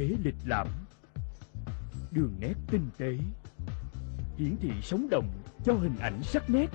kế lịch lãm đường nét tinh tế hiển thị sống động cho hình ảnh sắc nét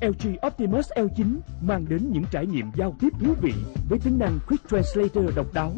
LG Optimus L9 mang đến những trải nghiệm giao tiếp thú vị với tính năng Quick Translator độc đáo.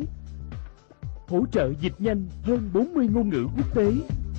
Hỗ trợ dịch nhanh hơn 40 ngôn ngữ quốc tế.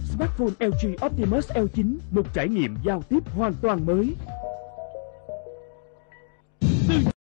Smartphone LG Optimus L9 một trải nghiệm giao tiếp hoàn toàn mới.